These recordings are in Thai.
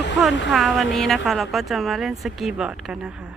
ทุกคนคะวันนี้นะคะ เราก็จะมาเล่นสกีบอร์ดกันนะคะ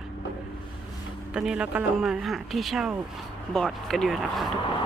ตอนนี้เรากำลังมาหาที่เช่าบอร์ดกันอยู่นะคะทุกคน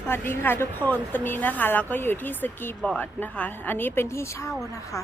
สวัสดีค่ะทุกคนตอนนี้นะคะ เราก็อยู่ที่สกีบอร์ดนะคะ อันนี้เป็นที่เช่านะคะ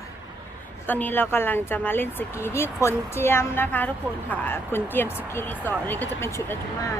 ตอนนี้เรากำลังจะมาเล่นสกีที่ขนเจียมนะคะ ทุกคนค่ะขนเจียมสกีรีสอร์ทนี้ก็จะเป็นชุดอาจุมา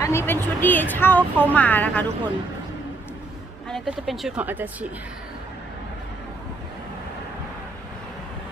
อันนี้เป็นชุดที่เช่าเขามานะคะ ทุกคนันนี้ก็จะเป็นชุดของอาจาชิ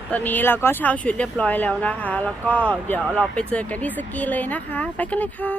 ตอนนี้เราก็เช่าชุดเรียบร้อยแล้วนะคะ แล้วก็เดี๋ยวเราไปเจอกันที่สกีเลยนะคะ ไปกันเลยค่ะ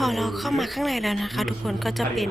พอเราเข้ามาข้างในแล้วนะคะ ทุกคนก็จะเป็น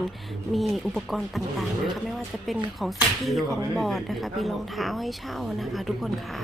มีอุปกรณ์ต่างๆนะคะไม่ว่าจะเป็นของสกีของบอร์ดนะคะมีรองเท้าให้เช่านะคะ ทุกคนค่ะ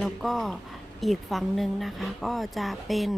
แล้วก็ อีกฝั่งหนึ่งนะคะก็จะเป็น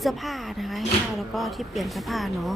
เสื้อผ้านะคะให้เช่าแล้วก็ที่เปลี่ยนเสื้อผ้าเนาะ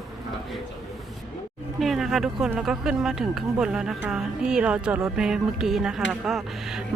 นี่นะคะทุกคนแล้วก็ขึ้นมาถึงข้างบนแล้วนะคะ ที่เราจอดรถเมื่อกี้นะคะ แล้วก็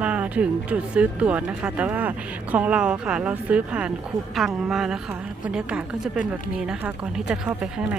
มาถึงจุดซื้อตั๋วนะคะ แต่ว่าของเราค่ะ เราซื้อผ่านคูพังมานะคะ บรรยากาศก็จะเป็นแบบนี้นะคะ ก่อนที่จะเข้าไปข้างใน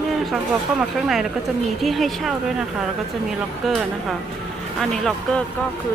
เนี่ยนะคะพอเข้ามาข้างในแล้วก็จะมีที่ให้เช่าด้วยนะคะ แล้วก็จะมีล็อกเกอร์นะคะ อันนี้ล็อกเกอร์ก็คือ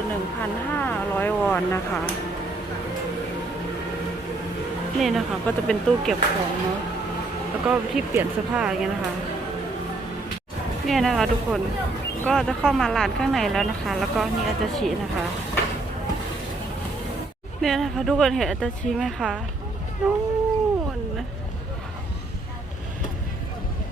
1,500 วอนนะคะ นี่นะคะ ก็จะเป็นตู้เก็บของเนาะแล้วก็ที่เปลี่ยนเสื้อผ้าอย่างเงี้ยนะคะเนี่ยนะคะทุกคนก็จะเข้ามาร้านข้างในแล้วนะคะ แล้วก็นี่อาจจชีนะคะ เนี่ยนะคะ ทุกคนเห็นอาจจชีไหมคะนู้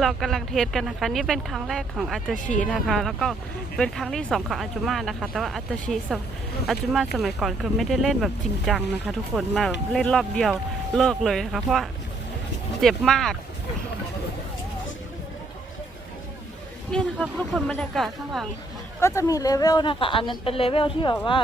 เรากำลังเทสกันนะคะ นี่เป็นครั้งแรกของอาจาชีนะคะ แล้วก็เป็นครั้งที่สองของอาจุมานะคะ แต่ว่าอาจาชีอาจุมาสมัยก่อนคือไม่ได้เล่นแบบจริงจังนะคะ ทุกคนมาเล่นรอบเดียวเลิกเลยนะคะ เพราะเจ็บมากนี่นะคะทุกคนบรรยากาศข้างหลังก็จะมีเลเวลนะคะ อันนั้นเป็นเลเวลที่แบบว่า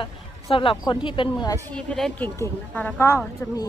สำหรับคนที่เป็นมืออาชีพที่เล่นเก่งๆนะคะ แล้วก็จะมี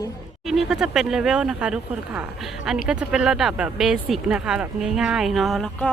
ที่นี่ก็จะเป็นเลเวลนะคะทุกคนค่ะ อันนี้ก็จะเป็นระดับแบบเบสิกนะคะแบบง่ายๆเนาะ แล้วก็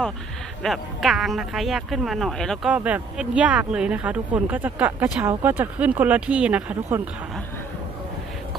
แบบกลางนะคะยากขึ้นมาหน่อย แล้วก็แบบเล่นยากเลยนะคะ ทุกคน ก็จะกระกระเช้าก็จะขึ้นคนละที่นะคะ ทุกคนค่ะ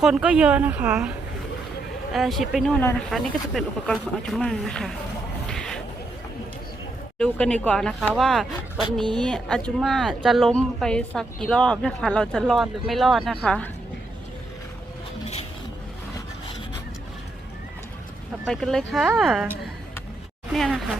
คนก็เยอะนะคะเออชิปไปนู่นแล้วนะคะ นี่ก็จะเป็นอุปกรณ์ของอาจุมานะคะ ดูกันดีกว่านะคะว่าวันนี้อาจุมาจะล้มไปสักกี่รอบนะคะ เราจะรอดหรือไม่รอดนะคะเรา ไปกันเลยค่ะ เนี่ยนะคะ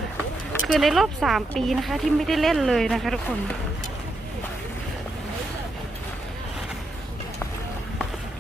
คือในรอบสามปีนะคะ ที่ไม่ได้เล่นเลยนะคะ ทุกคน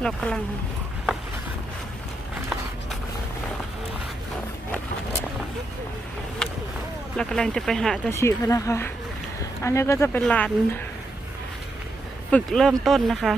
เรากำลังเรากำลังจะไปหาจาชิเขานะคะ อันนี้ก็จะเป็นลานฝึกเริ่มต้นนะคะ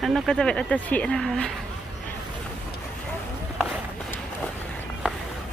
อันนั้นก็จะเป็นอาจาชินะคะ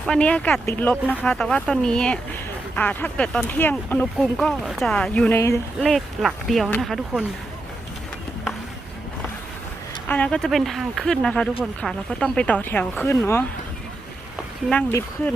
วันนี้อากาศติดลบนะคะ แต่ว่าตอนนี้ถ้าเกิดตอนเที่ยงอุณหภูมิก็จะอยู่ในเลขหลักเดียวนะคะ ทุกคน อันนั้นก็จะเป็นทางขึ้นนะคะ ทุกคนค่ะ เราก็ต้องไปต่อแถวขึ้นเนาะนั่งดิฟขึ้น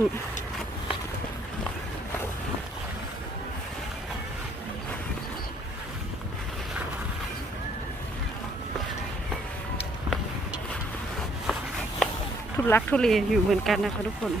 ทุลักทุเลอยู่เหมือนกันนะคะทุกคน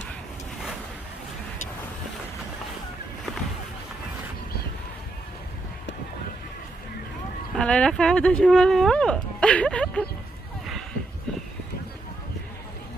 อะไรนะคะจะชิมมาแล้ว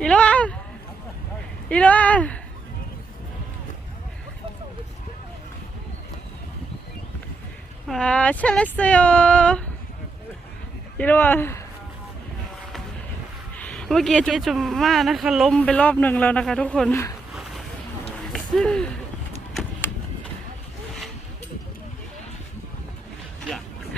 อีโลอาอีโลอาอ่าเชลเซโยอีโลอา เมื่อกี้จุจุมมานะคะ ล้มไปรอบหนึ่งแล้วนะคะ ทุกคน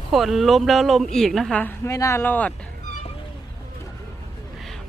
ทุกคนล้มแล้วล้มอีกนะคะ ไม่น่ารอด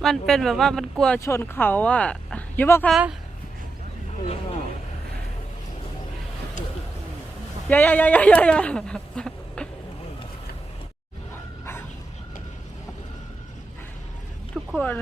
มันเป็นแบบว่ามันกลัวชนเขาอะอยู่ปะคะอย่าอย่าอย่าอย่าอย่ายาทุกคน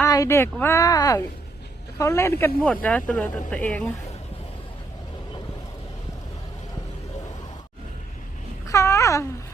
อายเด็กมากเขาเล่นกันหมดนะตัวเหลือแต่ตัวเอง ค่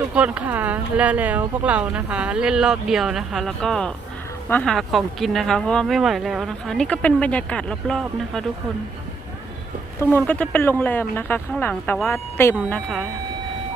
ทุกคนค่ะแล้วแล้วพวกเรานะคะ เล่นรอบเดียวนะคะ แล้วก็มาหาของกินนะคะ เพราะว่าไม่ไหวแล้วนะคะ นี่ก็เป็นบรรยากาศรอบๆนะคะ ทุกคน ตรงนู้นก็จะเป็นโรงแรมนะคะ ข้างหลังแต่ว่าเต็มนะคะ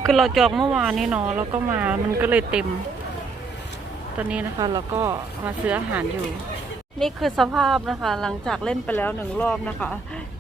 คือเราจองเมื่อวานนี่เนาะแล้วก็มามันก็เลยเต็ม ตอนนี้นะคะเราก็มาซื้ออาหารอยู่ นี่คือสภาพนะคะ หลังจากเล่นไปแล้วหนึ่งรอบนะคะ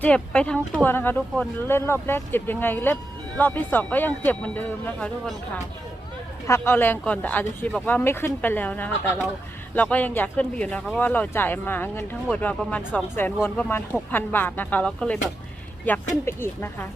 เจ็บไปทั้งตัวนะคะ ทุกคนเล่นรอบแรกเจ็บยังไงเล่น รอบที่สองก็ยังเจ็บเหมือนเดิมนะคะ ทุกคนค่ะ พักเอาแรงก่อนแต่อาจจะชีบอกว่าไม่ขึ้นไปแล้วนะคะ แต่เราเราก็ยังอยากขึ้นไปอยู่นะคะเพราะว่าเราจ่ายมาเงินทั้งหมดมาประมาณ2องแสนวนประมาณ 6,000 บาทนะคะ เราก็เลยแบบอยากขึ้นไปอีกนะคะ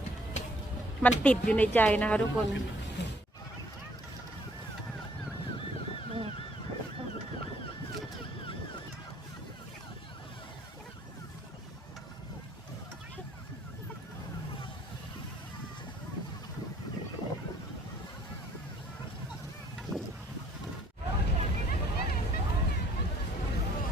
มันติดอยู่ในใจนะคะ ทุกคน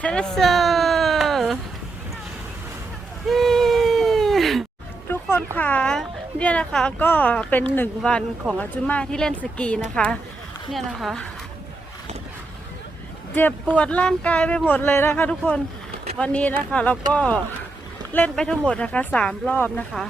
เทเลเซอร์ทุกคนคะเนี่ยนะคะก็เป็นหนึ่งวันของอาจุมาที่เล่นสกีนะคะ เนี่ยนะคะ เจ็บปวดร่างกายไปหมดเลยนะคะ ทุกคนวันนี้นะคะเราก็เล่นไปทั้งหมดนะคะสามรอบนะคะ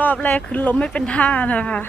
รอบแรกคือล้มไม่เป็นท่านะคะ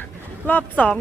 รอบสอง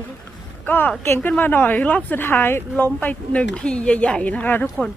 ก็เก่งขึ้นมาหน่อย รอบสุดท้ายล้มไปหนึ่งทีใหญ่ ๆ นะคะ ทุกคน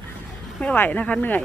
ไม่ไหวนะคะ เหนื่อย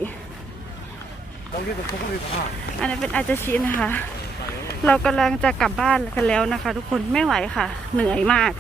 อันนี้เป็นอาจาชินะคะ เรากำลังจะกลับบ้านกันแล้วนะคะ ทุกคนไม่ไหวค่ะ เหนื่อยมาก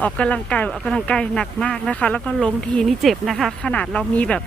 ออกกำลังกายออกกำลังกายหนักมากนะคะ แล้วก็ล้มทีนี่เจ็บนะคะ ขนาดเรามีแบบ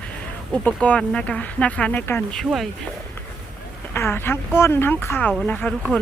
อุปกรณ์นะคะนะคะ ในการช่วยทั้งก้นทั้งเข่านะคะ ทุกคน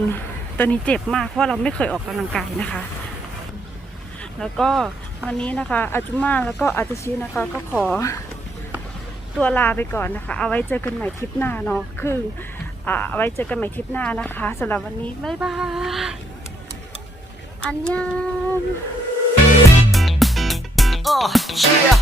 ตอนนี้เจ็บมากเพราะเราไม่เคยออกกำลังกายนะคะ แล้วก็วันนี้นะคะอาจุมาแล้วก็อาจาชินะคะก็ขอ ตัวลาไปก่อนนะคะ เอาไว้เจอกันใหม่ทริปหน้าเนาะคือเอาไว้เจอกันใหม่ทริปหน้านะคะสำหรับวันนี้บ๊ายบายอันยัง Uh, yeah.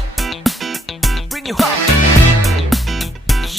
Bring you up.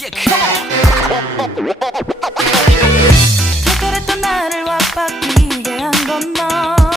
Yeah, come on.